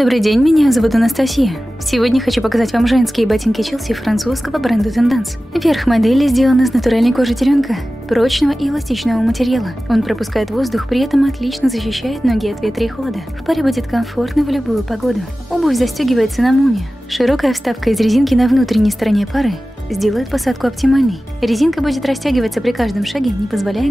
Добрый день, меня зовут Анастасия. Сегодня хочу показать вам женские ботинки Челси французского бренда Tendance. Верх модели сделан из натуральной кожи теленка, прочного и эластичного материала. Он пропускает воздух, при этом отлично защищает ноги от ветра и холода. В паре будет комфортно в любую погоду. Обувь застегивается на молнию. Широкая вставка из резинки на внутренней стороне пары сделает посадку оптимальной. Резинка будет растягиваться при каждом шаге, не позволяя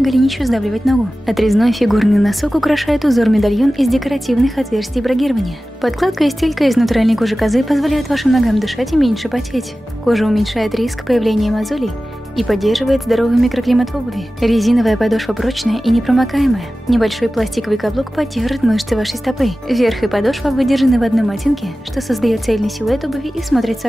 голенищу сдавливать ногу. Отрезной фигурный носок украшает узор-медальон из декоративных отверстий брагирования. Подкладка и стелька из натуральной кожи козы позволяют вашим ногам дышать и меньше потеть. Кожа уменьшает риск появления мозолей и поддерживает здоровый микроклимат в обуви. Резиновая подошва прочная и непромокаемая. Небольшой пластиковый каблук поддержит мышцы вашей стопы. Верх и подошва выдержаны в одном ботинке, что создает цельный силуэт обуви и смотрится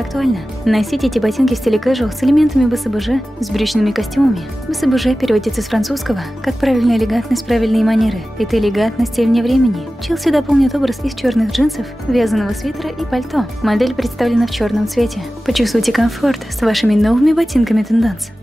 актуально. Носите эти ботинки в стиле casual с элементами БСБЖ, с брючными костюмами. БСБЖ переводится с французского как правильная элегантность, правильные манеры. Это элегантность и вне времени. Челси дополнит образ из черных джинсов, вязаного свитера и пальто. Модель представлена в черном цвете. Почувствуйте комфорт с вашими новыми ботинками Tendance.